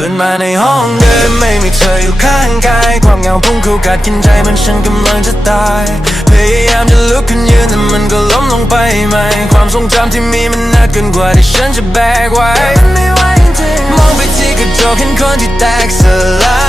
ในห้องเดิมไม่มีเธออยู่ข้างกาย ความเหงาพุ่งเข้ากัดกินใจมันฉันกำลังจะตาย พยายามจะลุกขึ้นยืนแต่มันก็ล้มลงไปใหม่ ความทรงจำที่มีมันหนักเกินกว่าที่ฉันจะแบกไว้มันไม่ไหวจริงๆมองไปที่กระจกเห็นคนที่แตกสลาย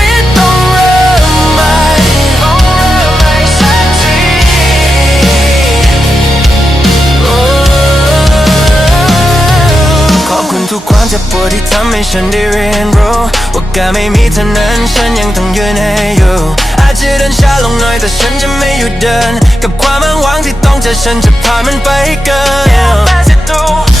ที่ทำให้ฉันได้เรียนรู้ว่าการไม่มีเท่านั้นฉันยังต้องยืนให้อยู่ อาจจะเดินช้าลงหน่อยแต่ฉันจะไม่หยุดเดิน กับความหวังที่ต้องเจอฉันจะผ่านมันไปให้เกิน